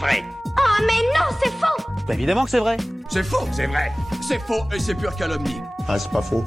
vrai. Oh mais non, c'est faux Bah évidemment que c'est vrai. C'est faux, c'est vrai. C'est faux et c'est pure calomnie. Ah, c'est pas faux.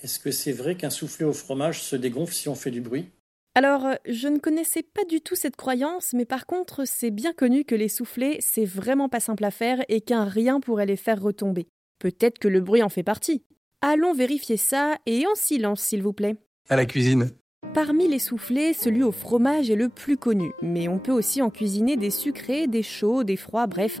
Est-ce que c'est vrai qu'un soufflé au fromage se dégonfle si on fait du bruit? Alors, je ne connaissais pas du tout cette croyance, mais par contre, c'est bien connu que les soufflets, c'est vraiment pas simple à faire et qu'un rien pourrait les faire retomber. Peut-être que le bruit en fait partie. Allons vérifier ça et en silence, s'il vous plaît. À la cuisine. Parmi les soufflets, celui au fromage est le plus connu, mais on peut aussi en cuisiner des sucrés, des chauds, des froids, bref,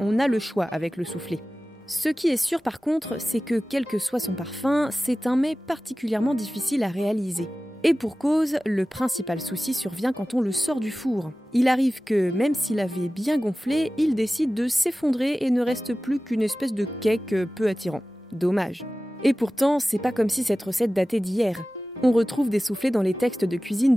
on a le choix avec le soufflet. Ce qui est sûr par contre, c'est que quel que soit son parfum, c'est un mets particulièrement difficile à réaliser. Et pour cause, le principal souci survient quand on le sort du four. Il arrive que, même s'il avait bien gonflé, il décide de s'effondrer et ne reste plus qu'une espèce de cake peu attirant. Dommage. Et pourtant, c'est pas comme si cette recette datait d'hier. On retrouve des soufflets dans les textes de cuisine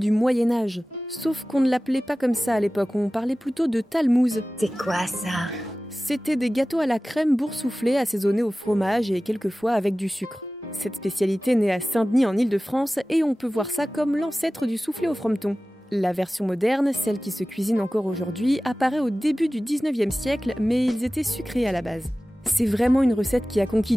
du Moyen Âge. Sauf qu'on ne l'appelait pas comme ça à l'époque, on parlait plutôt de talmouze. C'est quoi ça? C'était des gâteaux à la crème boursouflés assaisonnés au fromage et quelquefois avec du sucre. Cette spécialité naît à Saint-Denis en Île-de-France et on peut voir ça comme l'ancêtre du soufflé au frometon. La version moderne, celle qui se cuisine encore aujourd'hui, apparaît au début du 19e siècle, mais ils étaient sucrés à la base. C'est vraiment une recette qui a conquis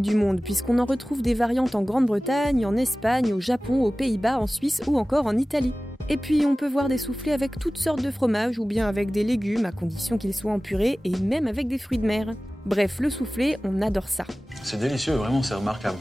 du monde, puisqu'on en retrouve des variantes en Grande-Bretagne, en Espagne, au Japon, aux Pays-Bas, en Suisse ou encore en Italie. Et puis on peut voir des soufflés avec toutes sortes de fromages ou bien avec des légumes à condition qu'ils soient en purée et même avec des fruits de mer. Bref, le soufflé, on adore ça. C'est délicieux, vraiment, c'est remarquable.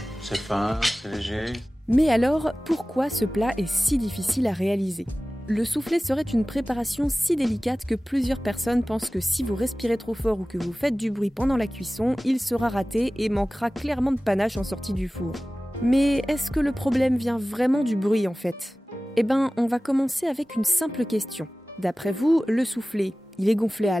C'est fin, c'est léger. Mais alors, pourquoi ce plat est si difficile à réaliser? Le soufflé serait une préparation si délicate que plusieurs personnes pensent que si vous respirez trop fort ou que vous faites du bruit pendant la cuisson, il sera raté et manquera clairement de panache en sortie du four. Mais est-ce que le problème vient vraiment du bruit en fait? Eh ben, on va commencer avec une simple question. D'après vous, le soufflé, il est gonflé à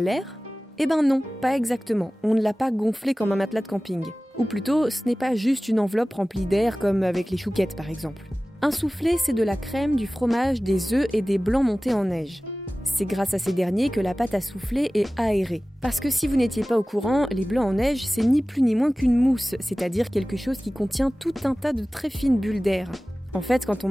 l'air? Eh ben non, pas exactement. On ne l'a pas gonflé comme un matelas de camping. Ou plutôt, ce n'est pas juste une enveloppe remplie d'air comme avec les chouquettes par exemple. Un soufflé, c'est de la crème, du fromage, des œufs et des blancs montés en neige. C'est grâce à ces derniers que la pâte à souffler est aérée. Parce que si vous n'étiez pas au courant, les blancs en neige, c'est ni plus ni moins qu'une mousse, c'est-à-dire quelque chose qui contient tout un tas de très fines bulles d'air. En fait, quand on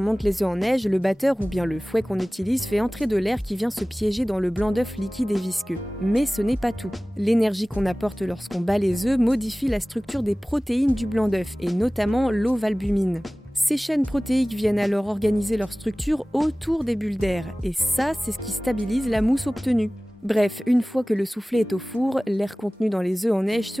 monte les œufs en neige, le batteur ou bien le fouet qu'on utilise fait entrer de l'air qui vient se piéger dans le blanc d'œuf liquide et visqueux. Mais ce n'est pas tout. L'énergie qu'on apporte lorsqu'on bat les œufs modifie la structure des protéines du blanc d'œuf, et notamment l'ovalbumine. Ces chaînes protéiques viennent alors organiser leur structure autour des bulles d'air, et ça, c'est ce qui stabilise la mousse obtenue. Bref, une fois que le soufflé est au four, l'air contenu dans les œufs en neige se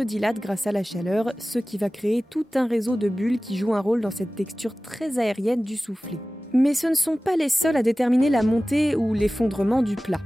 dilate grâce à la chaleur, ce qui va créer tout un réseau de bulles qui jouent un rôle dans cette texture très aérienne du soufflé. Mais ce ne sont pas les seuls à déterminer la montée ou l'effondrement du plat.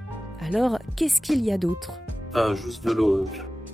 Alors, qu'est-ce qu'il y a d'autre? Ah, juste de l'eau.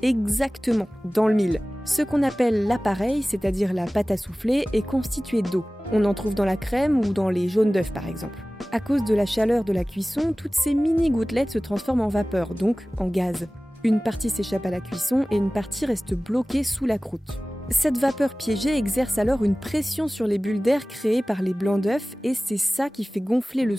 Exactement, dans le mille. Ce qu'on appelle l'appareil, c'est-à-dire la pâte à souffler, est constitué d'eau. On en trouve dans la crème ou dans les jaunes d'œufs par exemple. À cause de la chaleur de la cuisson, toutes ces mini gouttelettes se transforment en vapeur, donc en gaz. Une partie s'échappe à la cuisson et une partie reste bloquée sous la croûte. Cette vapeur piégée exerce alors une pression sur les bulles d'air créées par les blancs d'œufs et c'est ça qui fait gonfler le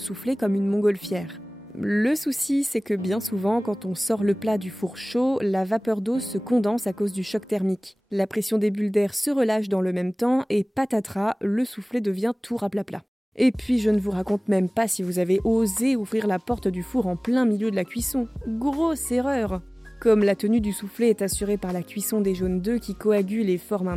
soufflet comme une montgolfière. Le souci, c'est que bien souvent, quand on sort le plat du four chaud, la vapeur d'eau se condense à cause du choc thermique. La pression des bulles d'air se relâche dans le même temps et patatras, le soufflet devient tout raplapla. Et puis je ne vous raconte même pas si vous avez osé ouvrir la porte du four en plein milieu de la cuisson. Grosse erreur Comme la tenue du soufflet est assurée par la cuisson des jaunes d'œufs qui coagulent et forment un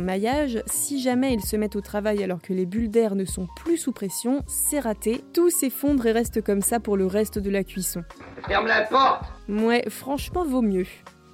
maillage, si jamais ils se mettent au travail alors que les bulles d'air ne sont plus sous pression, c'est raté, tout s'effondre et reste comme ça pour le reste de la cuisson. Ferme la porte Ouais, franchement vaut mieux.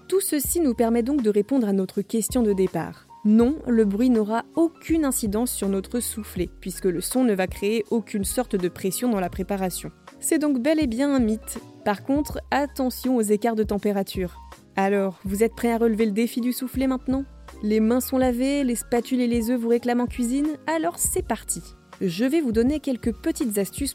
Tout ceci nous permet donc de répondre à notre question de départ. Non, le bruit n'aura aucune incidence sur notre soufflet, puisque le son ne va créer aucune sorte de pression dans la préparation. C'est donc bel et bien un mythe. Par contre, attention aux écarts de température. Alors, vous êtes prêts à relever le défi du soufflet maintenant? Les mains sont lavées, les spatules et les œufs vous réclament en cuisine Alors c'est parti Je vais vous donner quelques petites astuces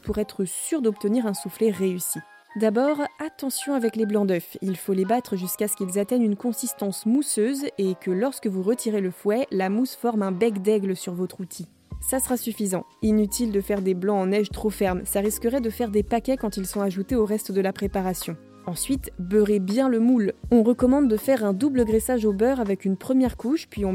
pour être sûr d'obtenir un soufflet réussi. D'abord, attention avec les blancs d'œufs. Il faut les battre jusqu'à ce qu'ils atteignent une consistance mousseuse et que lorsque vous retirez le fouet, la mousse forme un bec d'aigle sur votre outil. Ça sera suffisant. Inutile de faire des blancs en neige trop fermes, ça risquerait de faire des paquets quand ils sont ajoutés au reste de la préparation. Ensuite, beurrez bien le moule. On recommande de faire un double graissage au beurre avec une première couche, puis on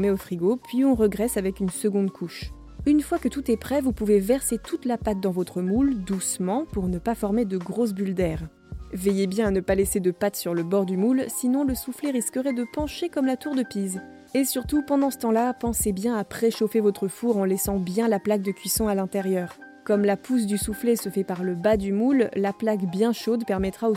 met au frigo, puis on regraisse avec une seconde couche. Une fois que tout est prêt, vous pouvez verser toute la pâte dans votre moule doucement pour ne pas former de grosses bulles d'air. Veillez bien à ne pas laisser de pâte sur le bord du moule, sinon le soufflet risquerait de pencher comme la tour de Pise. Et surtout, pendant ce temps-là, pensez bien à préchauffer votre four en laissant bien la plaque de cuisson à l'intérieur. Comme la pousse du soufflet se fait par le bas du moule, la plaque bien chaude permettra au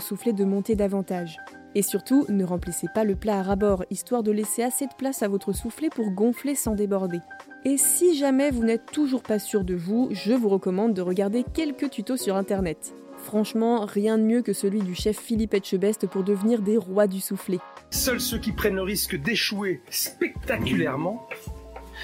soufflet de monter davantage. Et surtout, ne remplissez pas le plat à rabord, histoire de laisser assez de place à votre soufflet pour gonfler sans déborder. Et si jamais vous n'êtes toujours pas sûr de vous, je vous recommande de regarder quelques tutos sur internet. Franchement, rien de mieux que celui du chef Philippe Etchebest pour devenir des rois du soufflet. Seuls ceux qui prennent le risque d'échouer spectaculairement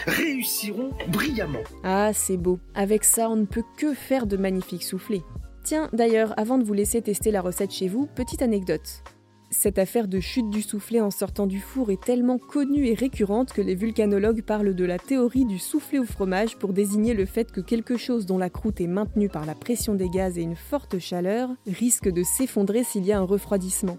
réussiront brillamment. Ah, c'est beau. Avec ça, on ne peut que faire de magnifiques soufflets. Tiens, d'ailleurs, avant de vous laisser tester la recette chez vous, petite anecdote. Cette affaire de chute du soufflet en sortant du four est tellement connue et récurrente que les vulcanologues parlent de la théorie du soufflet au fromage pour désigner le fait que quelque chose dont la croûte est maintenue par la pression des gaz et une forte chaleur risque de s'effondrer s'il y a un refroidissement.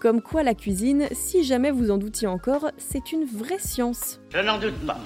Comme quoi la cuisine, si jamais vous en doutiez encore, c'est une vraie science. Je n'en doute pas.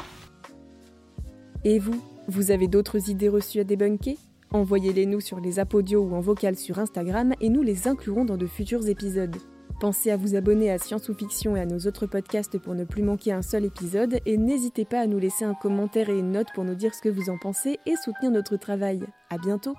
Et vous, vous avez d'autres idées reçues à débunker? Envoyez-les nous sur les apodios ou en vocal sur Instagram et nous les inclurons dans de futurs épisodes. Pensez à vous abonner à Science ou Fiction et à nos autres podcasts pour ne plus manquer un seul épisode et n'hésitez pas à nous laisser un commentaire et une note pour nous dire ce que vous en pensez et soutenir notre travail. À bientôt!